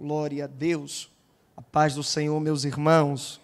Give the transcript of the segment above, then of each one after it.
Glória a Deus. A paz do Senhor, meus irmãos.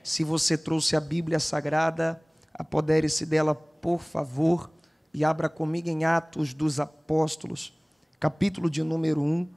Se você trouxe a Bíblia Sagrada, apodere-se dela, por favor, e abra comigo em Atos dos Apóstolos, capítulo de número 1,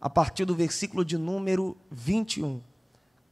a partir do versículo de número 21.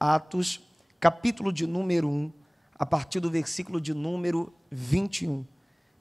Atos, capítulo de número 1, a partir do versículo de número 21.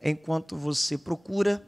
Enquanto você procura,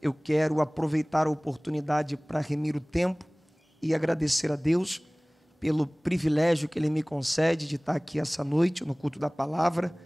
eu quero aproveitar a oportunidade para remir o tempo e agradecer a Deus pelo privilégio que Ele me concede de estar aqui essa noite no culto da palavra.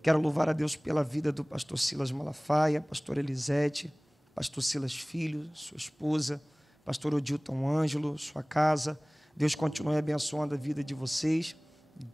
Quero louvar a Deus pela vida do pastor Silas Malafaia, pastor Elisete, pastor Silas Filho, sua esposa, pastor Odilton Ângelo, sua casa. Deus continue abençoando a vida de vocês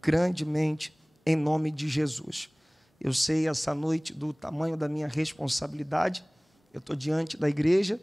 grandemente, em nome de Jesus. Eu sei essa noite do tamanho da minha responsabilidade. Eu estou diante da igreja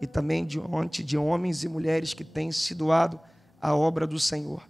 e também diante de homens e mulheres que têm se doado à obra do Senhor.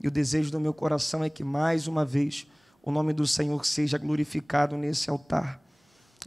E o desejo do meu coração é que, mais uma vez, o nome do Senhor seja glorificado nesse altar.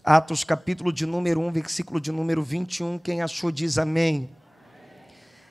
Atos, capítulo de número 1, versículo de número 21. Quem achou diz amém.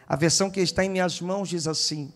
A versão que está em minhas mãos diz assim: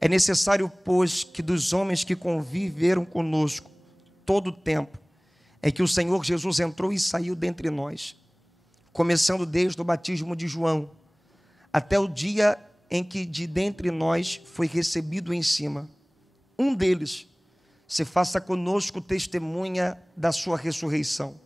É necessário, pois, que dos homens que conviveram conosco todo o tempo, é que o Senhor Jesus entrou e saiu dentre nós começando desde o batismo de João, até o dia em que de dentre nós foi recebido em cima. Um deles se faça conosco testemunha da sua ressurreição.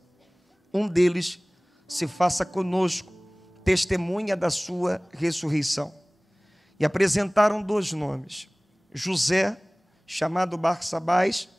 Um deles se faça conosco testemunha da sua ressurreição. E apresentaram dois nomes: José, chamado Barsabás,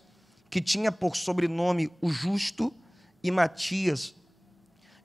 que tinha por sobrenome o Justo, e Matias,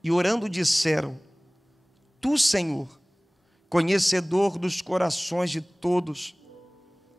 e orando disseram: Tu, Senhor, conhecedor dos corações de todos,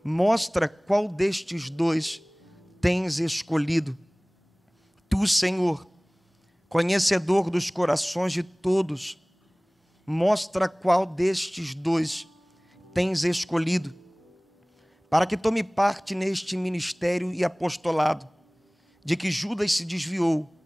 mostra qual destes dois tens escolhido. Tu, Senhor, conhecedor dos corações de todos, mostra qual destes dois tens escolhido, para que tome parte neste ministério e apostolado, de que Judas se desviou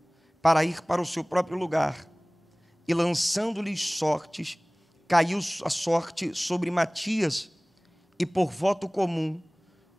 para ir para o seu próprio lugar. E lançando-lhes sortes, caiu a sorte sobre Matias, e por voto comum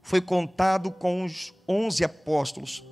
foi contado com os onze apóstolos.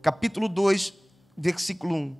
Capítulo 2, versículo 1.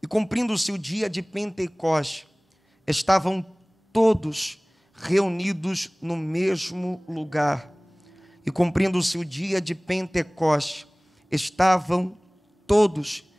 E cumprindo-se o dia de Pentecoste, estavam todos reunidos no mesmo lugar. E cumprindo-se o dia de Pentecoste, estavam todos reunidos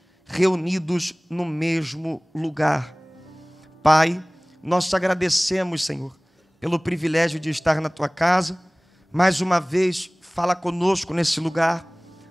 no mesmo lugar. Pai, nós te agradecemos, Senhor, pelo privilégio de estar na tua casa. Mais uma vez, fala conosco nesse lugar,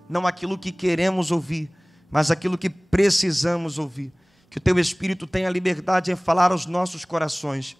não aquilo que queremos ouvir, mas aquilo que precisamos ouvir. Que o teu Espírito tenha liberdade em falar aos nossos corações.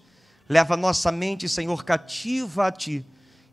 Leva nossa mente, Senhor, cativa a ti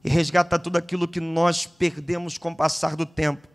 e resgata tudo aquilo que nós perdemos com o passar do tempo.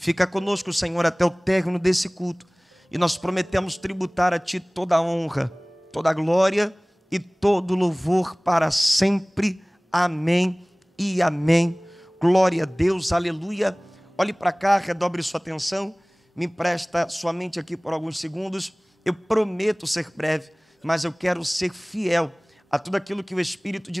Fica conosco, Senhor, até o término desse culto e nós prometemos tributar a Ti toda a honra, toda a glória e todo louvor para sempre. Amém e amém. Glória a Deus, aleluia. Olhe para cá, redobre sua atenção, me empresta sua mente aqui por alguns segundos. Eu prometo ser breve, mas eu quero ser fiel a tudo aquilo que o Espírito de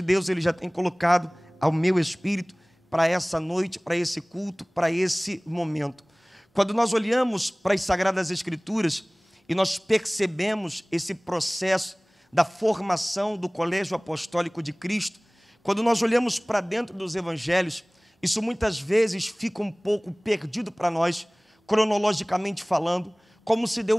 Deus ele já tem colocado ao meu espírito para essa noite, para esse culto, para esse momento. Quando nós olhamos para as Sagradas Escrituras e nós percebemos esse processo da formação do colégio apostólico de Cristo, quando nós olhamos para dentro dos evangelhos, isso muitas vezes fica um pouco perdido para nós, cronologicamente falando, como se deu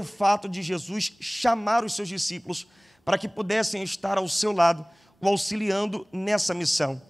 o fato de Jesus chamar os seus discípulos para que pudessem estar ao seu lado, o auxiliando nessa missão.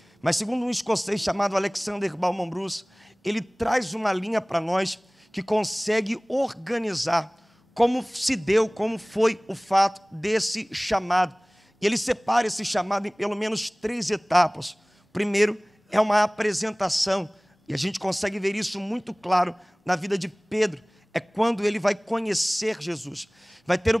Mas segundo um escocês chamado Alexander Bauman Bruce, ele traz uma linha para nós que consegue organizar como se deu, como foi o fato desse chamado. E ele separa esse chamado em pelo menos três etapas. Primeiro é uma apresentação, e a gente consegue ver isso muito claro na vida de Pedro. É quando ele vai conhecer Jesus, vai ter o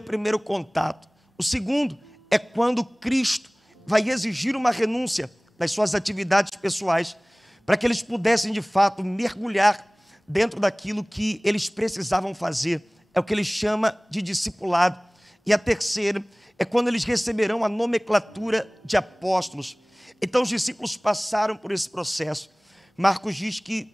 primeiro contato. O segundo é quando Cristo vai exigir uma renúncia das suas atividades pessoais, para que eles pudessem de fato mergulhar dentro daquilo que eles precisavam fazer. É o que ele chama de discipulado. E a terceira é quando eles receberão a nomenclatura de apóstolos. Então os discípulos passaram por esse processo. Marcos diz que,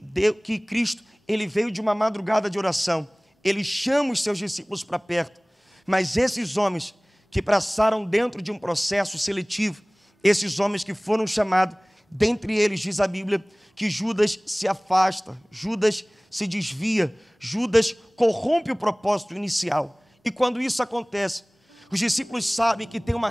deu, que Cristo ele veio de uma madrugada de oração. Ele chama os seus discípulos para perto. Mas esses homens que passaram dentro de um processo seletivo, esses homens que foram chamados, dentre eles, diz a Bíblia, que Judas se afasta, Judas se desvia, Judas corrompe o propósito inicial. E quando isso acontece, os discípulos sabem que tem uma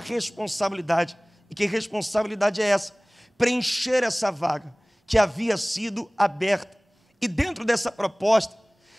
responsabilidade. E que responsabilidade é essa? Preencher essa vaga que havia sido aberta. E dentro dessa proposta,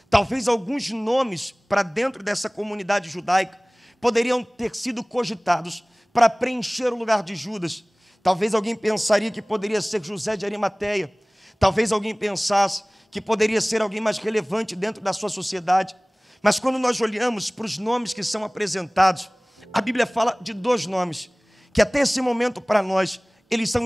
talvez alguns nomes para dentro dessa comunidade judaica poderiam ter sido cogitados para preencher o lugar de Judas. Talvez alguém pensaria que poderia ser José de Arimateia. Talvez alguém pensasse que poderia ser alguém mais relevante dentro da sua sociedade. Mas quando nós olhamos para os nomes que são apresentados, a Bíblia fala de dois nomes, que até esse momento para nós, eles são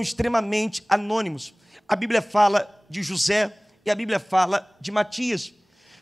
extremamente anônimos. A Bíblia fala de José e a Bíblia fala de Matias.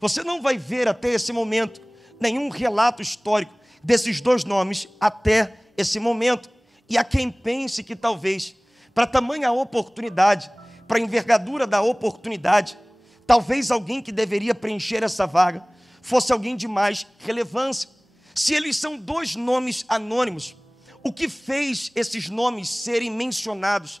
Você não vai ver até esse momento nenhum relato histórico desses dois nomes até esse momento. E há quem pense que talvez, para tamanha oportunidade, para a envergadura da oportunidade, talvez alguém que deveria preencher essa vaga fosse alguém de mais relevância. Se eles são dois nomes anônimos, o que fez esses nomes serem mencionados,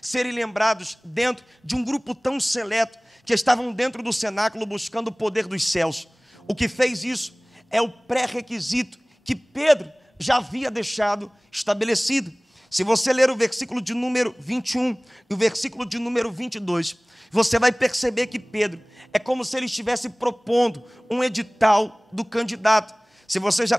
serem lembrados dentro de um grupo tão seleto que estavam dentro do cenáculo buscando o poder dos céus? O que fez isso é o pré-requisito que Pedro já havia deixado estabelecido. Se você ler o versículo de número 21 e o versículo de número 22, você vai perceber que Pedro é como se ele estivesse propondo um edital do candidato. Se você já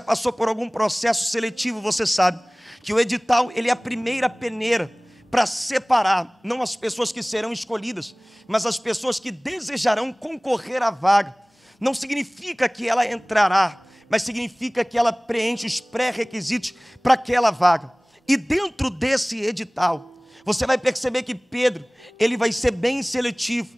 passou por algum processo seletivo, você sabe que o edital ele é a primeira peneira para separar não as pessoas que serão escolhidas, mas as pessoas que desejarão concorrer à vaga. Não significa que ela entrará, mas significa que ela preenche os pré-requisitos para aquela vaga. E dentro desse edital, você vai perceber que Pedro, ele vai ser bem seletivo.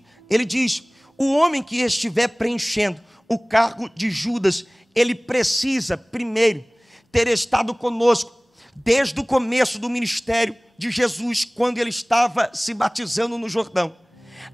Ele diz: "O homem que estiver preenchendo o cargo de Judas, ele precisa primeiro ter estado conosco desde o começo do ministério de Jesus, quando ele estava se batizando no Jordão,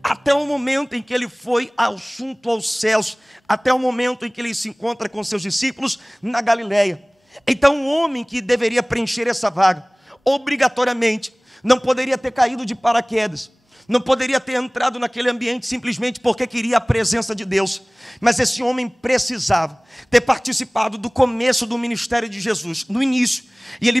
até o momento em que ele foi assunto aos céus, até o momento em que ele se encontra com seus discípulos na Galileia. Então, o homem que deveria preencher essa vaga, obrigatoriamente, não poderia ter caído de paraquedas, não poderia ter entrado naquele ambiente simplesmente porque queria a presença de Deus. Mas esse homem precisava ter participado do começo do ministério de Jesus, no início, e ele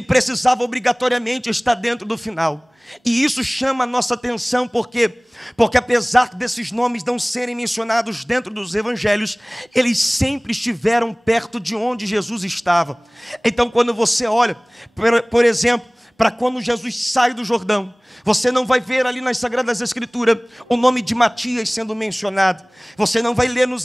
precisava obrigatoriamente estar dentro do final. E isso chama a nossa atenção porque porque apesar desses nomes não serem mencionados dentro dos evangelhos, eles sempre estiveram perto de onde Jesus estava. Então, quando você olha, por, por exemplo, para quando Jesus sai do Jordão, você não vai ver ali nas Sagradas Escrituras o nome de Matias sendo mencionado. Você não vai ler nos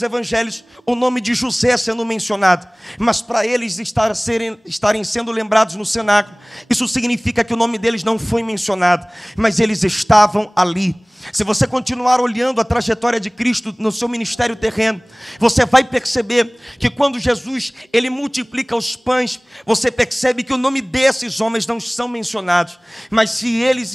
Evangelhos o nome de José sendo mencionado. Mas para eles estar, serem, estarem sendo lembrados no cenáculo, isso significa que o nome deles não foi mencionado, mas eles estavam ali. Se você continuar olhando a trajetória de Cristo no seu ministério terreno, você vai perceber que quando Jesus ele multiplica os pães, você percebe que o nome desses homens não são mencionados, mas se eles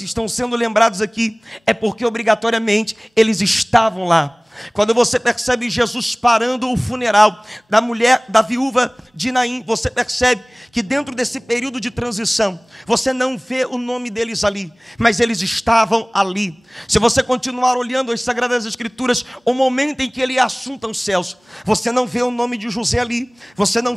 estão sendo lembrados aqui, é porque obrigatoriamente eles estavam lá. Quando você percebe Jesus parando o funeral da mulher, da viúva de Naim, você percebe que dentro desse período de transição, você não vê o nome deles ali, mas eles estavam ali. Se você continuar olhando as Sagradas Escrituras, o momento em que ele assunta os céus, você não vê o nome de José ali, você não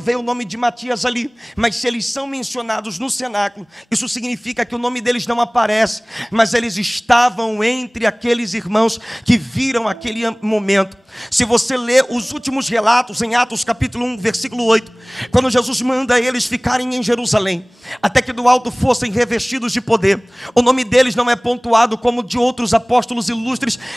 vê o nome de Matias ali, mas se eles são mencionados no cenáculo, isso significa que o nome deles não aparece, mas eles estavam entre aqueles irmãos que viram aquele momento. Se você ler os últimos relatos em Atos capítulo 1, versículo 8, quando Jesus manda eles ficarem em Jerusalém, até que do alto fossem revestidos de poder, o nome deles não é pontuado como de outros apóstolos ilustres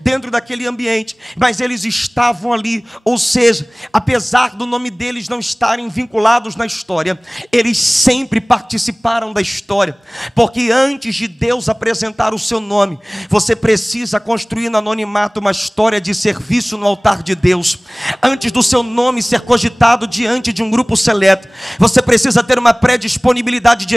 dentro daquele ambiente, mas eles estavam ali, ou seja, apesar do nome deles não estarem vinculados na história, eles sempre participaram da história, porque antes de Deus apresentar o seu nome, você precisa construir no anonimato uma história de serviço no altar de Deus, antes do seu nome ser cogitado diante de um grupo seleto, você precisa ter uma pré-disponibilidade de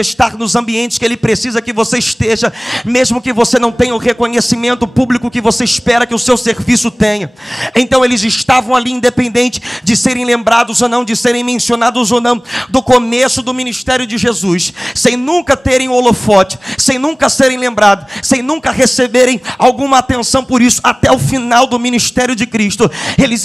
estar nos ambientes que Ele precisa que você esteja, mesmo que você não tenha o reconhecimento público que você espera que o seu serviço tenha. Então eles estavam ali, independente de serem lembrados ou não, de serem mencionados ou não, do começo do ministério de Jesus, sem nunca terem holofote, sem nunca serem lembrados, sem nunca receberem alguma atenção por isso, até o final do ministério de Cristo, eles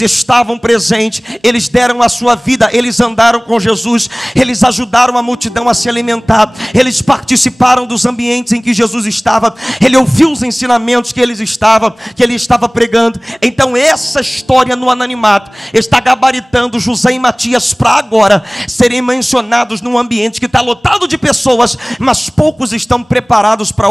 estavam presentes, eles deram a sua vida, eles andaram com Jesus, eles ajudaram a multidão a se alimentar, eles participaram dos ambientes em que Jesus estava, ele ouviu os ensinamentos que eles estavam, que ele estava pregando. Então essa história no anonimato está gabaritando José e Matias para agora serem mencionados num ambiente que está lotado de pessoas, mas poucos estão preparados para a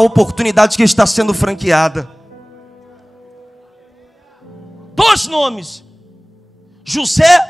oportunidade que está sendo franqueada. Dois nomes: José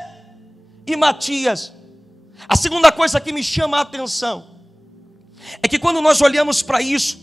e Matias. A segunda coisa que me chama a atenção é que quando nós olhamos para isso,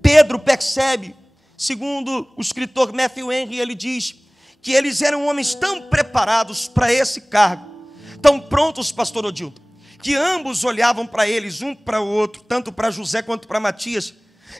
Pedro percebe, segundo o escritor Matthew Henry, ele diz que eles eram homens tão preparados para esse cargo, tão prontos, pastor Odilton, que ambos olhavam para eles, um para o outro, tanto para José quanto para Matias,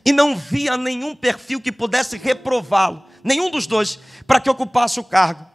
e não via nenhum perfil que pudesse reprová-lo, nenhum dos dois, para que ocupasse o cargo.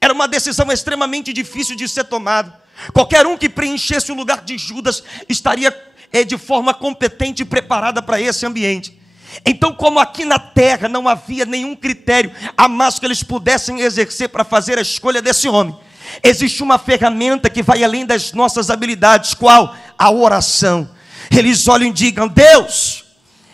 Era uma decisão extremamente difícil de ser tomada. Qualquer um que preenchesse o lugar de Judas estaria é, de forma competente e preparada para esse ambiente. Então, como aqui na terra não havia nenhum critério a mais que eles pudessem exercer para fazer a escolha desse homem, existe uma ferramenta que vai além das nossas habilidades, qual? A oração. Eles olham e digam: Deus,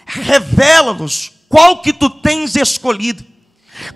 revela-nos qual que tu tens escolhido.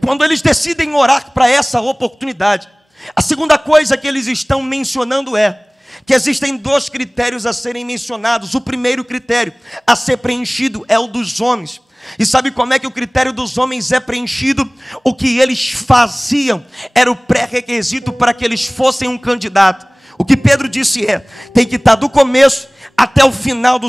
Quando eles decidem orar para essa oportunidade, a segunda coisa que eles estão mencionando é que existem dois critérios a serem mencionados. O primeiro critério a ser preenchido é o dos homens. E sabe como é que o critério dos homens é preenchido? O que eles faziam era o pré-requisito para que eles fossem um candidato. O que Pedro disse é: tem que estar do começo até o final do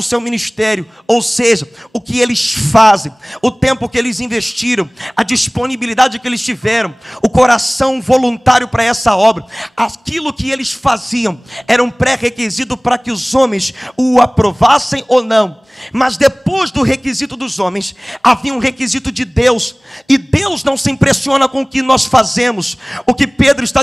seu ministério, ou seja, o que eles fazem, o tempo que eles investiram, a disponibilidade que eles tiveram, o coração voluntário para essa obra, aquilo que eles faziam era um pré-requisito para que os homens o aprovassem ou não. Mas depois do requisito dos homens, havia um requisito de Deus. E Deus não se impressiona com o que nós fazemos. O que Pedro está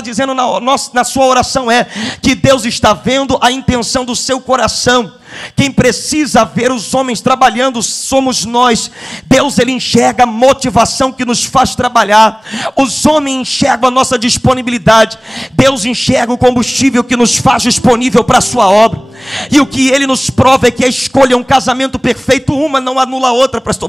dizendo na, na sua oração é que Deus está vendo a intenção do seu coração. Quem precisa ver os homens trabalhando somos nós. Deus ele enxerga a motivação que nos faz trabalhar. Os homens enxergam a nossa disponibilidade. Deus enxerga o combustível que nos faz disponível para a sua obra. E o que ele nos prova é que a escolha é um casamento perfeito, uma não anula a outra, pastor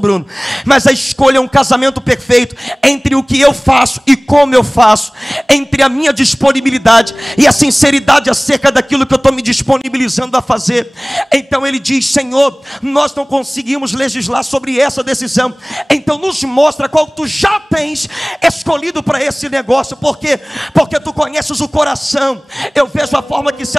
Bruno. Mas a escolha é um casamento perfeito entre o que eu faço e como eu faço, entre a minha disponibilidade e a sinceridade acerca daquilo que eu estou me disponibilizando a fazer. Então ele diz: Senhor, nós não conseguimos legislar sobre essa decisão. Então nos mostra qual tu já tens escolhido para esse negócio. Por quê? Porque tu conheces o coração. Eu vejo a forma que se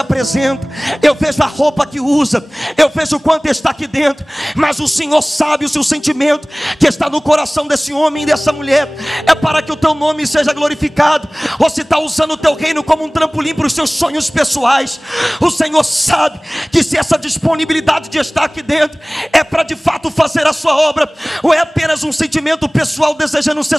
apresenta, eu vejo a roupa que usa, eu vejo quanto está aqui dentro. Mas o Senhor sabe o seu sentimento que está no coração desse homem e dessa mulher. É para que o teu nome seja glorificado. Se está usando o teu reino como um trampolim para os seus sonhos pessoais. O Senhor sabe que se essa disponibilidade de estar aqui dentro é para de fato fazer a sua obra, ou é apenas um sentimento pessoal desejando ser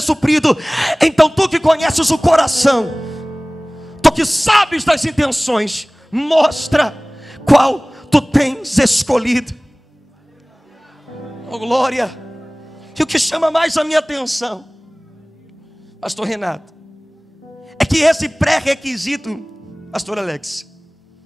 suprido. Então tu que conheces o coração, tu que sabes das intenções, mostra qual tu tens escolhido. Oh glória! E o que chama mais a minha atenção, Pastor Renato, é que esse pré-requisito, Pastor Alex,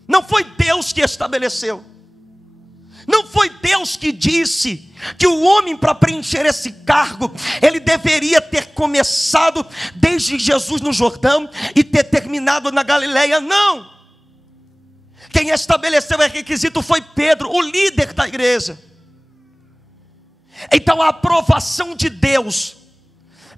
não foi Deus que estabeleceu. Não foi Deus que disse que o homem, para preencher esse cargo, ele deveria ter começado desde Jesus no Jordão e ter terminado na Galileia. Não! Quem estabeleceu esse requisito foi Pedro, o líder da igreja. Então a aprovação de Deus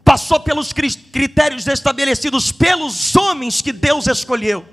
passou pelos critérios estabelecidos pelos homens que Deus escolheu.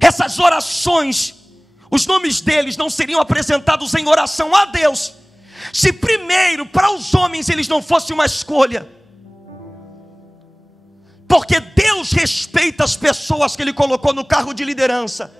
Essas orações os nomes deles não seriam apresentados em oração a Deus, se primeiro para os homens eles não fossem uma escolha. Porque Deus respeita as pessoas que Ele colocou no carro de liderança.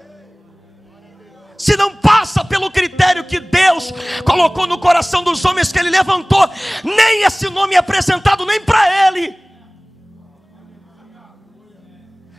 Se não passa pelo critério que Deus colocou no coração dos homens que Ele levantou, nem esse nome é apresentado nem para Ele.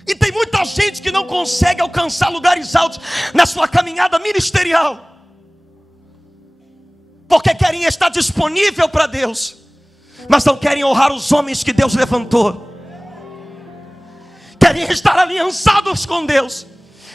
E tem muita gente que não consegue alcançar lugares altos na sua caminhada ministerial porque querem estar disponível para Deus, mas não querem honrar os homens que Deus levantou. Querem estar aliançados com Deus,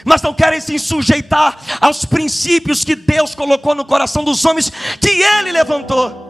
mas não querem se sujeitar aos princípios que Deus colocou no coração dos homens que Ele levantou.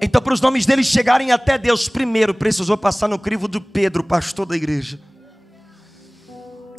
Então, para os nomes deles chegarem até Deus, primeiro precisou passar no crivo do Pedro, pastor da igreja.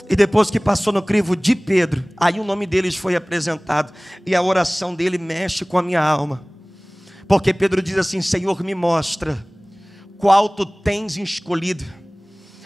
E depois que passou no crivo de Pedro, aí o nome deles foi apresentado. E a oração dele mexe com a minha alma. Porque Pedro diz assim: Senhor, me mostra qual tu tens escolhido.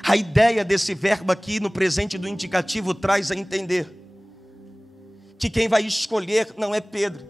A ideia desse verbo aqui no presente do indicativo traz a entender que quem vai escolher não é Pedro.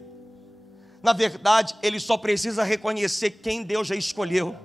Na verdade, ele só precisa reconhecer quem Deus já escolheu.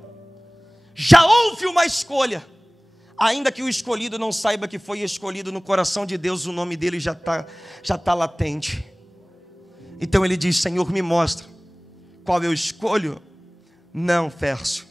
Já houve uma escolha ainda que o escolhido não saiba que foi escolhido no coração de Deus, o nome dele já está já tá latente. Então ele diz: Senhor, me mostra qual eu escolho. Não, Fércio,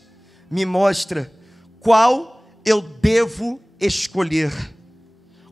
me mostra qual eu devo escolher.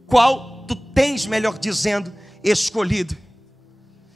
Qual tu tens, melhor dizendo, escolhido.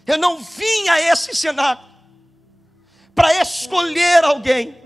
Eu não vim a esse cenário para escolher alguém.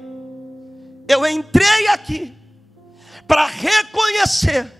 Eu entrei aqui para reconhecer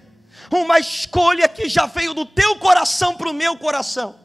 uma escolha que já veio do teu coração para o meu coração.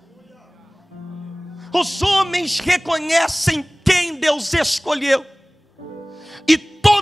Os homens reconhecem quem Deus escolheu. E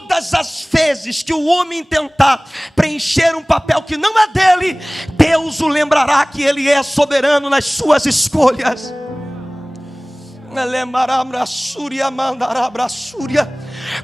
todas as vezes que o homem tentar preencher um papel que não é dele, Deus o lembrará que ele é soberano nas suas escolhas.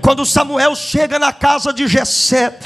Quando Samuel chega na casa de Jessé,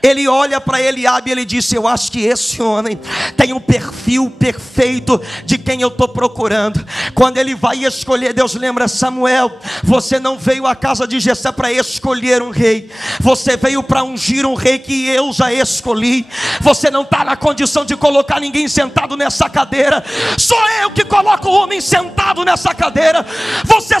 ele olha para Eliabe e ele disse: Eu acho que esse homem tem um perfil perfeito de quem eu estou procurando. Quando ele vai escolher, Deus lembra Samuel: Você não veio à casa de Jessé para escolher um rei, você veio para ungir um rei que eu já escolhi. Você não está na condição de colocar ninguém sentado nessa cadeira, sou eu que coloco o homem sentado nessa cadeira. Você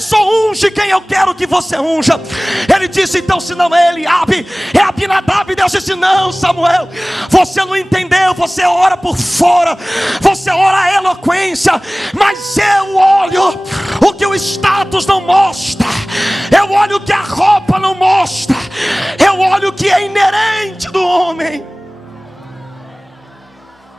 só unge quem eu quero que você unja. Ele disse: então, se não é Eliabe, é Abinadab. Deus disse: não, Samuel, você não entendeu. Você ora por fora, você ora a eloquência, mas eu olho o que o status não mostra, eu olho o que a roupa não mostra, eu olho o que é inerente do homem.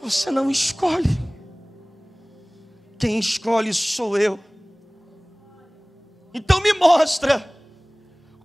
Você não escolhe. Quem escolhe sou eu. Então me mostra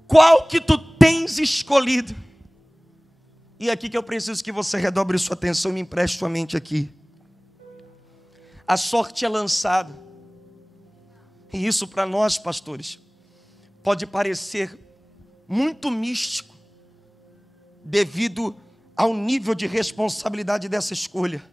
qual que tu tens escolhido. E é aqui que eu preciso que você redobre sua atenção e me empreste sua mente aqui. A sorte é lançada. E isso para nós, pastores, pode parecer muito místico, devido ao nível de responsabilidade dessa escolha.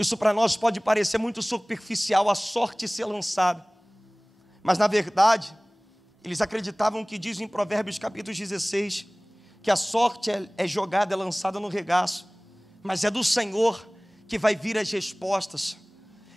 Isso para nós pode parecer muito superficial, a sorte ser lançada. Mas na verdade, eles acreditavam que diz em Provérbios capítulo 16 que a sorte é, é jogada, é lançada no regaço, mas é do Senhor que vai vir as respostas.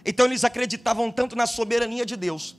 Então eles acreditavam tanto na soberania de Deus,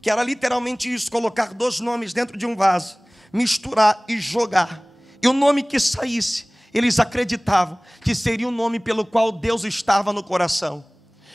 que era literalmente isso: colocar dois nomes dentro de um vaso, misturar e jogar, e o nome que saísse eles acreditavam que seria o nome pelo qual Deus estava no coração.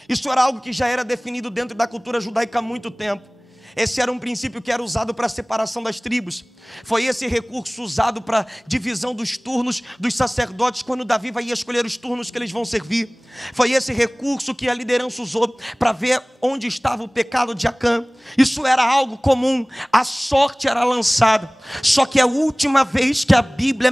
Isso era algo que já era definido dentro da cultura judaica há muito tempo. Esse era um princípio que era usado para a separação das tribos. Foi esse recurso usado para divisão dos turnos dos sacerdotes quando Davi vai escolher os turnos que eles vão servir. Foi esse recurso que a liderança usou para ver onde estava o pecado de Acã. Isso era algo comum. A sorte era lançada. Só que a última vez que a Bíblia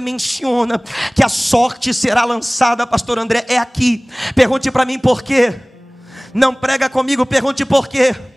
menciona que a sorte será lançada, pastor André, é aqui. Pergunte para mim por quê. Não prega comigo, pergunte por quê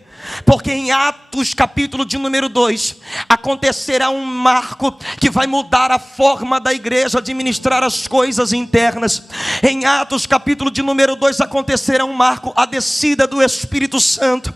Porque em Atos, capítulo de número 2, acontecerá um marco que vai mudar a forma da igreja administrar as coisas internas. Em Atos, capítulo de número 2, acontecerá um marco, a descida do Espírito Santo.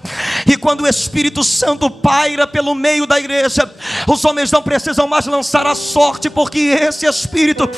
E quando o Espírito Santo paira pelo meio da igreja, os homens não precisam mais lançar a sorte, porque esse Espírito,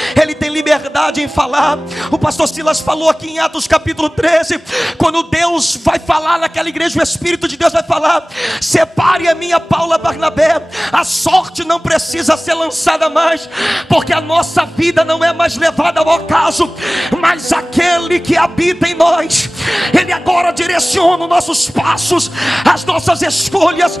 ele tem liberdade em falar. O pastor Silas falou aqui em Atos, capítulo 13, quando Deus vai falar naquela igreja, o Espírito de Deus vai falar: separe a minha Paula Barnabé. A sorte não precisa ser lançada mais, porque a nossa vida não é mais levada ao acaso, mas aquele que habita em nós, Ele agora direciona os nossos passos, as nossas escolhas,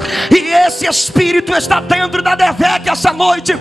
e esse Espírito está dentro da Devec essa noite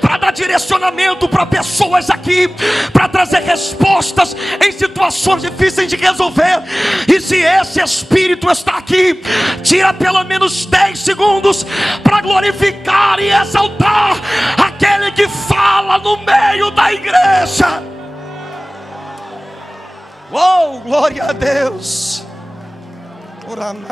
para dar direcionamento para pessoas aqui, para trazer respostas em situações difíceis de resolver. E se esse Espírito está aqui, tira pelo menos 10 segundos para glorificar e exaltar aquele que fala no meio da igreja. Oh, glória a Deus.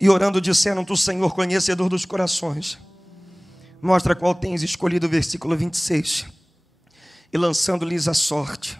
E orando disseram: Tu, Senhor, conhecedor dos corações, mostra qual tens escolhido o versículo 26. E lançando-lhes a sorte,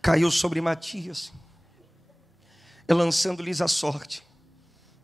caiu sobre Matias. E lançando-lhes a sorte,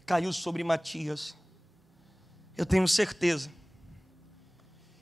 caiu sobre Matias. Eu tenho certeza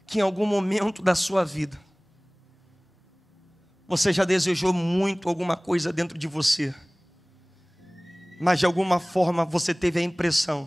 que em algum momento da sua vida, você já desejou muito alguma coisa dentro de você mas de alguma forma você teve a impressão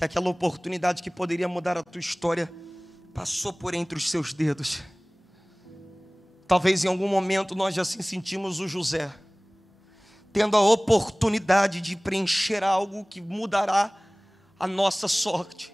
que aquela oportunidade que poderia mudar a tua história passou por entre os seus dedos. Talvez em algum momento nós já assim sentimos o José, tendo a oportunidade de preencher algo que mudará a nossa sorte.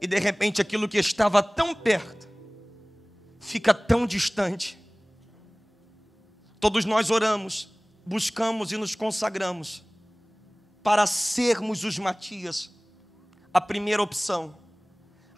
E de repente aquilo que estava tão perto fica tão distante. Todos nós oramos, buscamos e nos consagramos para sermos os Matias. A primeira opção,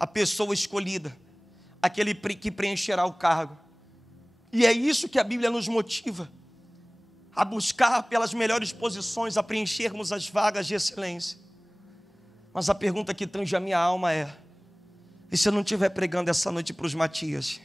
a pessoa escolhida, aquele que preencherá o cargo. E é isso que a Bíblia nos motiva a buscar pelas melhores posições, a preenchermos as vagas de excelência. Mas a pergunta que tange a minha alma é: e se eu não estiver pregando essa noite para os Matias?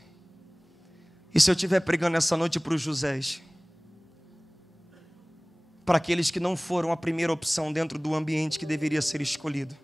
E se eu estiver pregando essa noite para os Josés? para aqueles que não foram a primeira opção dentro do ambiente que deveria ser escolhido.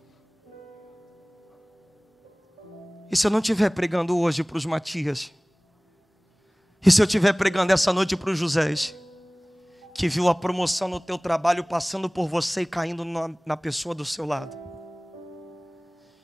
E se eu não estiver pregando hoje para os Matias? E se eu estiver pregando essa noite para os Josés? Que viu a promoção no teu trabalho passando por você e caindo na, na pessoa do seu lado?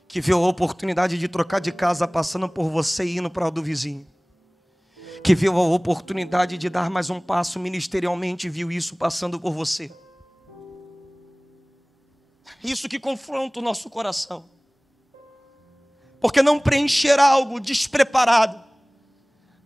Que viu a oportunidade de trocar de casa passando por você e indo para o do vizinho? que viu a oportunidade de dar mais um passo ministerialmente, viu isso passando por você. Isso que confronta o nosso coração. Porque não preencher algo despreparado,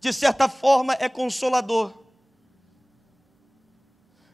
de certa forma é consolador.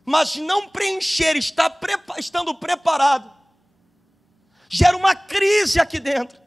Mas não preencher, estar estando preparado, gera uma crise aqui dentro,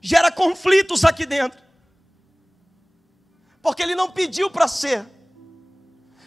gera conflitos aqui dentro porque ele não pediu para ser.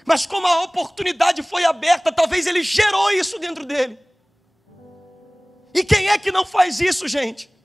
Mas como a oportunidade foi aberta, talvez ele gerou isso dentro dele. E quem é que não faz isso, gente?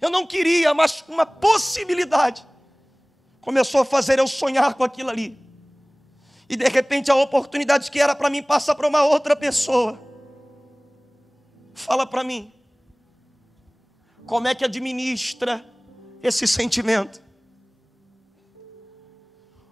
Eu não queria, mas uma possibilidade começou a fazer eu sonhar com aquilo ali. E de repente a oportunidade que era para mim passa para uma outra pessoa. Fala para mim. Como é que administra esse sentimento?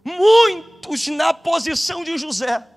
muitos na posição de José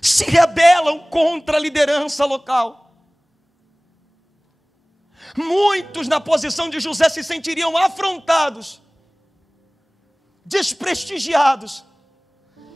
se rebelam contra a liderança local. Muitos na posição de José se sentiriam afrontados, desprestigiados,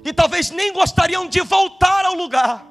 e talvez nem gostariam de voltar ao lugar.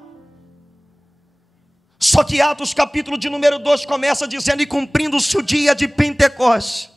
Só que Atos capítulo de número 2 começa dizendo: E cumprindo-se o dia de Pentecostes,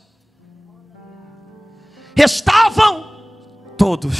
estavam todos.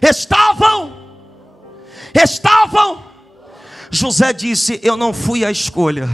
Estavam, estavam. José disse: Eu não fui a escolha,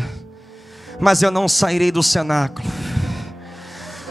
mas eu não sairei do cenáculo.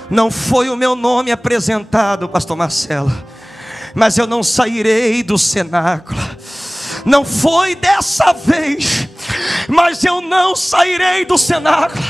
Não foi o meu nome apresentado, pastor Marcelo, mas eu não sairei do cenáculo. Não foi dessa vez mas eu não sairei do cenáculo.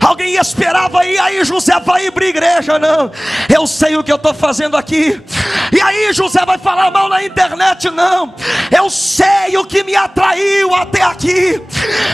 Alguém esperava, e aí José vai ir para a igreja? Não, eu sei o que eu estou fazendo aqui. E aí José vai falar mal na internet? Não, eu sei o que me atraiu até aqui.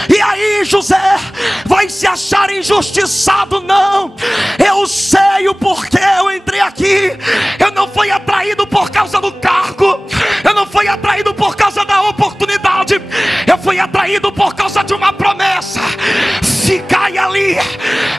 E aí José vai se achar injustiçado? Não, eu sei o porquê eu entrei aqui. Eu não fui atraído por causa do cargo, eu não fui atraído por causa da oportunidade, eu fui atraído por causa de uma promessa. Ficai ali,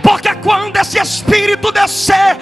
porque quando esse Espírito descer,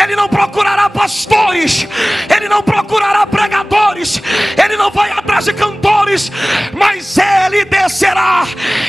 ele não procurará pastores, ele não procurará pregadores, ele não vai atrás de cantores, mas ele descerá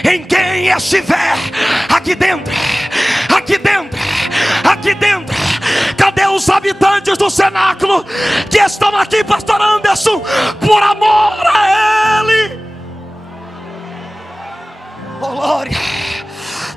em quem estiver aqui dentro, aqui dentro, aqui dentro. Cadê os habitantes do cenáculo que estão aqui, Pastor Anderson,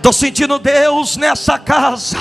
Estou sentindo Deus nessa casa.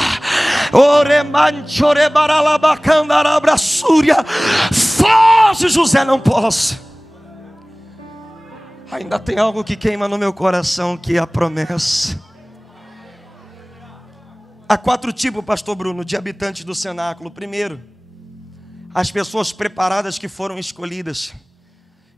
Foge, José, não posso. Ainda tem algo que queima no meu coração, que é a promessa. Há quatro tipos, pastor Bruno, de habitantes do cenáculo. Primeiro, as pessoas preparadas que foram escolhidas,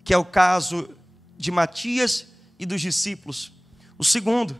que é o caso de Matias e dos discípulos. O segundo,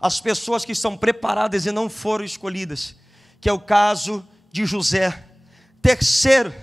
as pessoas que estão preparadas e não foram escolhidas, que é o caso de José. Terceiro,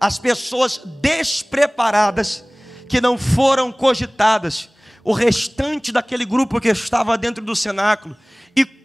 as pessoas despreparadas que não foram cogitadas, o restante daquele grupo que estava dentro do cenáculo.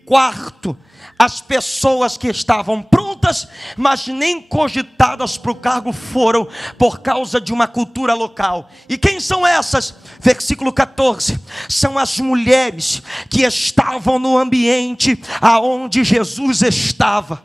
Quarto, as pessoas que estavam prontas, mas nem cogitadas para o cargo foram por causa de uma cultura local. E quem são essas? Versículo 14: são as mulheres que estavam no ambiente aonde Jesus estava.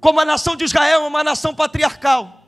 Como a nação de Israel é uma nação patriarcal,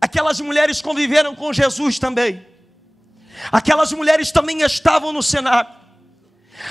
aquelas mulheres conviveram com Jesus também. Aquelas mulheres também estavam no Senado.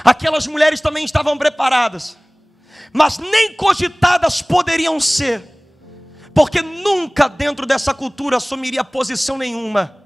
Aquelas mulheres também estavam preparadas, mas nem cogitadas poderiam ser, porque nunca dentro dessa cultura assumiria posição nenhuma.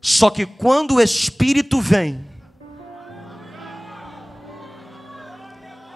Só que quando o Espírito vem,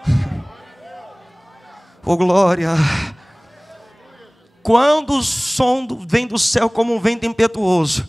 oh glória, quando o som vem do céu como um vento impetuoso,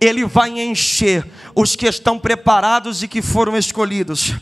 ele vai encher os que estão preparados e que foram escolhidos.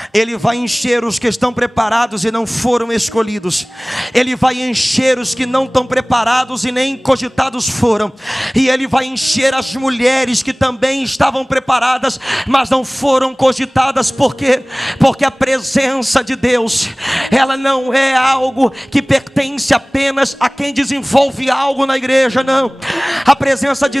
Ele vai encher os que estão preparados e não foram escolhidos. Ele vai encher os que não estão preparados e nem cogitados foram. E ele vai encher as mulheres que também estavam preparadas, mas não foram cogitadas. Por quê? Porque a presença de Deus, ela não é algo que pertence apenas a quem desenvolve algo na igreja, não. A presença de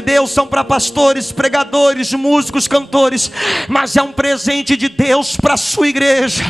Deus são para pastores, pregadores, músicos, cantores, mas é um presente de Deus para a sua igreja.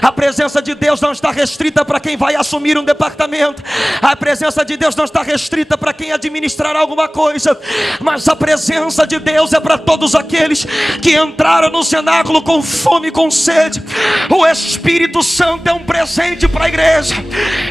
A presença de Deus não está restrita para quem vai assumir um departamento, a presença de Deus não está restrita para quem administrar alguma coisa, mas a presença de Deus é para todos aqueles que entraram no cenáculo com fome, com sede. O Espírito Santo é um presente para a igreja.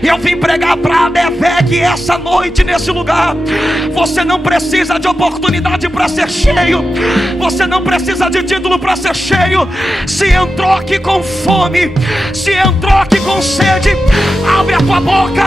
E eu vim pregar para a que essa noite nesse lugar. Você não precisa de oportunidade para ser cheio. Você não precisa de título para ser cheio. Se entrou aqui com fome, se entrou aqui com sede, abre a tua boca,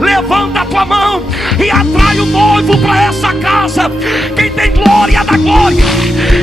levanta a tua mão e atrai o noivo para essa casa. Quem tem glória da glória,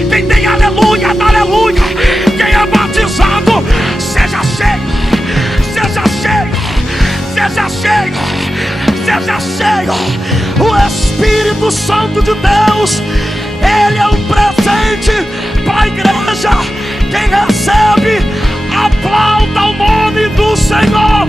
quem tem aleluia da aleluia, quem é batizado, seja cheio, seja cheio, seja cheio, seja cheio. O Espírito Santo de Deus presente para a igreja. Quem recebe, aplauda o nome do Senhor.